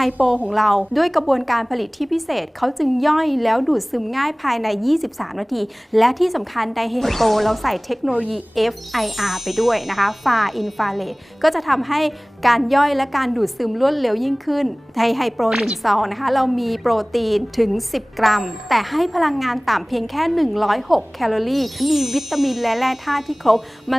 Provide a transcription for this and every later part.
ไฮโปของเราด้วยกระบวนการผลิตที่พิเศษเขาจึงย่อยแล้วดูดซึมง่ายภายใน 23 นาที และที่สำคัญในไฮโปเราใส่เทคโนโลยี FIR ไปด้วยนะคะ Far Infrared ก็จะทำให้การย่อยและการดูดซึมรวดเร็วยิ่งขึ้น ในไฮโป1ซองนะคะเรามีโปรตีนถึง 10 กรัม แต่ให้พลังงานต่ำเพียงแค่ 106 แคลอรี่ มีวิตามินและแร่ธาตุที่ครบ มั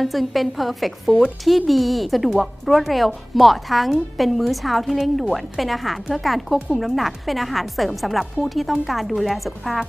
นจึงเป็น perfect food ที่ดี สะดวกรวดเร็ว เหมาะทั้งเป็นมื้อเช้าที่เร่งด่วนเป็นอาหารเพื่อการควบคุมน้ำหนัก เป็นอาหารเสริมสำหรับผู้ที่ต้องการดูแลสุขภาพ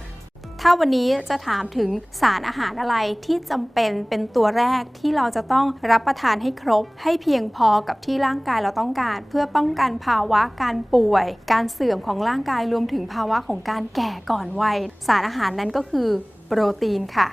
ถ้าวันนี้จะถามถึงสารอาหารอะไรที่จำเป็นเป็นตัวแรกที่เราจะต้องรับประทานให้ครบ ให้เพียงพอกับที่ร่างกายเราต้องการ เพื่อป้องกันภาวะการป่วย การเสื่อมของร่างกายรวมถึงภาวะของการแก่ก่อนวัย สารอาหารนั้นก็คือโปรตีนค่ะ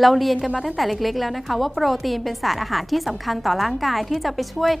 เราเรียนกันมาตั้งแต่เล็กๆ แล้วนะคะ ว่าโปรตีนเป็นสารอาหารที่สำคัญต่อร่างกายที่จะไปช่วย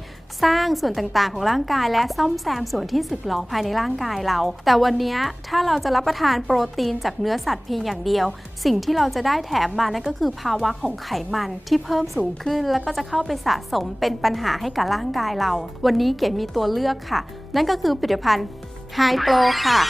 สร้างส่วนต่างๆ ของร่างกาย และซ่อมแซมส่วนที่สึกหรอภายในร่างกายเรา แต่วันนี้ถ้าเราจะรับประทานโปรตีนจากเนื้อสัตว์เพียงอย่างเดียว สิ่งที่เราจะได้แถมมานั่นก็คือภาวะของไขมันที่เพิ่มสูงขึ้น แล้วก็จะเข้าไปสะสมเป็นปัญหาให้กับร่างกายเรา วันนี้เก๋มีตัวเลือกค่ะ นั่นก็คือผลิตภัณฑ์ไฮโปรค่ะ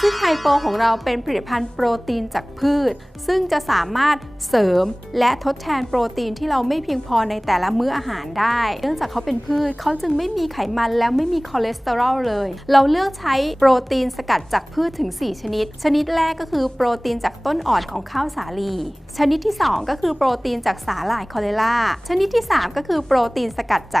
ซึ่งไฮโปของเราเป็นผลิตภัณฑ์โปรตีนจากพืช ซึ่งจะสามารถเสริมและทดแทนโปรตีนที่เราไม่เพียงพอในแต่ละมื้ออาหารได้ เนื่องจากเขาเป็นพืชเขาจึงไม่มีไขมันและไม่มีคอเลสเตอรอลเลย เราเลือกใช้โปรตีนสกัดจากพืชถึง 4 ชนิด ชนิดแรกก็คือโปรตีนจากต้นอ่อนของข้าวสาลี ชนิดที่ 2 ก็คือโปรตีนจากสาหร่ายคอเล่า ชนิดที่ 3 ก็คือโปรตีนสกัดจา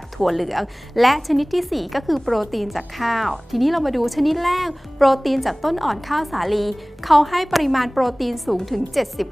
กถั่วเหลือง และชนิดทีสี่ 4 ก็คือโปรตีนจากข้าว ทีนี้เรามาดูชนิดแรกโปรตีนจากต้นอ่อนข้าวสาลี เขาให้ปริมาณโปรตีนสูงถึง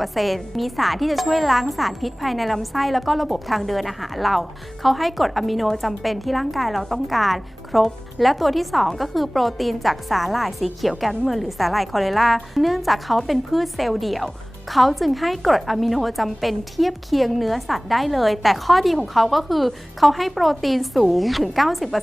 70%มีสารที่จะช่วยล้างสารพิษภายในลำไส้ แล้วก็ระบบทางเดินอาหารเรา เขาให้กรดอะมิโนจำเป็นที่ร่างกายเราต้องการ ครบ และตัวที่ 2 ก็คือโปรตีนจากสาหร่ายสีเขียวแกนเมือหรือสาหร่ายคอเรล่าเนื่องจากเขาเป็นพืชเซลล์เดี่ยว เขาจึงให้กรดอะมิโนจำเป็นเทียบเคียงเนื้อสัตว์ได้เลย แต่ข้อดีของเขาก็คือเขาให้โปรตีนสูงถึง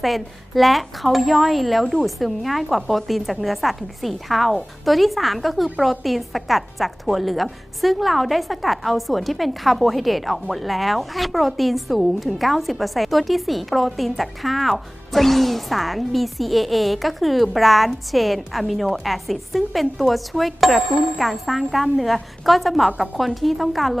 90%และเขาย่อยแล้วดูดซึมง่ายกว่าโปรตีนจากเนื้อสัตว์ถึง 4 เท่า ตัวที่ 3 ก็คือโปรตีนสกัดจากถั่วเหลือง ซึ่งเราได้สกัดเอาส่วนที่เป็นคาร์โบไฮเดรตออกหมดแล้ว ให้โปรตีนสูงถึง 90%ตัวทีสี่4 โปรตีนจากข้าวจะมีสาร BCAA ก็คือ Branch Chain Amino Acid ซึ่งเป็นตัวช่วยกระตุ้นการสร้างกล้ามเนื้อ ก็จะเหมาะกับคนที่ต้องการล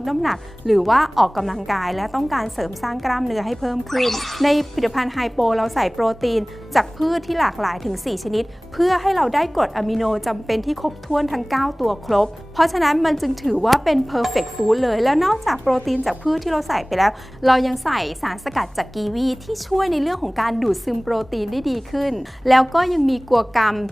ดน้ำหนัก หรือว่าออกกำลังกายและต้องการเสริมสร้างกล้ามเนื้อให้เพิ่มขึ้น ในผลิตภัณฑ์ไฮโปเราใส่โปรตีน จากพืชที่หลากหลายถึง 4 ชนิด เพื่อให้เราได้กรดอะมิโนจำเป็นที่ครบถ้วนทั้ง 9 ตัวครบ เพราะฉะนั้นมันจึงถือว่าเป็น perfect food เลย แล้วนอกจากโปรตีนจากพืชที่เราใส่ไปแล้ว เรายังใส่สารสกัดจากกีวีที่ช่วยในเรื่องของการดูดซึมโปรตีนได้ดีขึ้น แล้วก็ยังมีกัวกรรม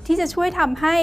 ที่จะช่วยทำให้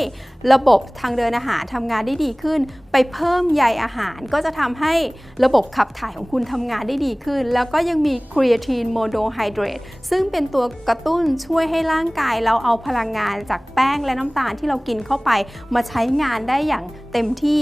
ระบบทางเดินอาหารทำงานได้ดีขึ้น ไปเพิ่มใยอาหารก็จะทำให้ระบบขับถ่ายของคุณทำงานได้ดีขึ้น แล้วก็ยังมีครี a าทีนโมโนไฮเดรตซึ่งเป็นตัวกระตุ้นช่วยให้ร่างกายเราเอาพลังงานจากแป้งและน้ำตาลที่เรากินเข้าไปมาใช้งานได้อย่างเต็มที่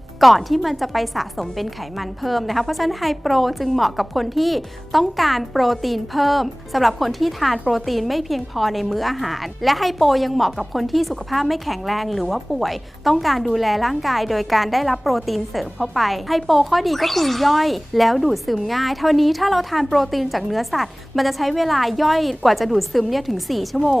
ก่อนที่มันจะไปสะสมเป็นไขมันเพิ่มนะคะ เพราะฉะนั้นไฮโปรจึงเหมาะกับคนที่ต้องการโปรตีนเพิ่มสำหรับคนที่ทานโปรตีนไม่เพียงพอในมื้ออาหาร และไฮโปยังเหมาะกับคนที่สุขภาพไม่แข็งแรงหรือว่าป่วย ต้องการดูแลร่างกายโดยการได้รับโปรตีนเสริมเข้าไปไฮโปข้อดีก็คือย่อยแล้วดูดซึมง่าย เท่านี้ถ้าเราทานโปรตีนจากเนื้อสัตว์ มันจะใช้เวลาย่อยกว่าจะดูดซึมเนี่ยถึง 4 ชั่วโมง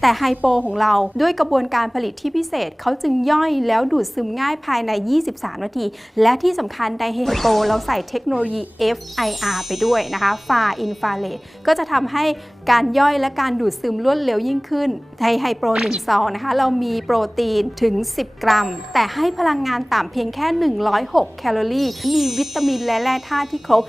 แต่ไฮโปของเราด้วยกระบวนการผลิตที่พิเศษเขาจึงย่อยแล้วดูดซึมง่ายภายใน 23 นาทีและที่สำคัญในไฮโปเราใส่เทคโนโลยี FIR ไปด้วยนะคะ Far Infrared ก็จะทำให้การย่อยและการดูดซึมรวดเร็วยิ่งขึ้นในไฮโปร1ซองนะคะเรามีโปรตีนถึง 10 กรัม แต่ให้พลังงานต่ำเพียงแค่ 106 แคลอรี่ มีวิตามินและแร่ธาตุที่ครบ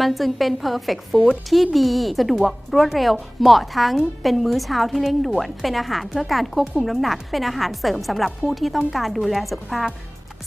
มันจึงเป็น perfect food ที่ดีสะดวกรวดเร็ว เหมาะทั้งเป็นมื้อเช้าที่เร่งด่วน เป็นอาหารเพื่อการควบคุมน้ำหนัก เป็นอาหารเสริมสำหรับผู้ที่ต้องการดูแลสุขภาพ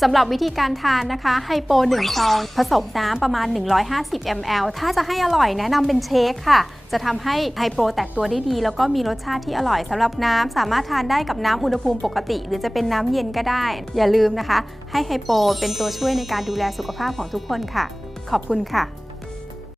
สำหรับวิธีการทานนะคะไฮโป1ซอง ผสมน้ำประมาณ 150 ml ถ้าจะให้อร่อยแนะนำเป็นเชคค่ะ จะทำให้ไฮโปแตกตัวได้ดี แล้วก็มีรสชาติที่อร่อยสำหรับน้ำสามารถทานได้กับน้ำอุณหภูมิปกติ หรือจะเป็นน้ำเย็นก็ได้ อย่าลืมนะคะ ให้ไฮโปเป็นตัวช่วยในการดูแลสุขภาพของทุกคนค่ะ ขอบคุณค่ะ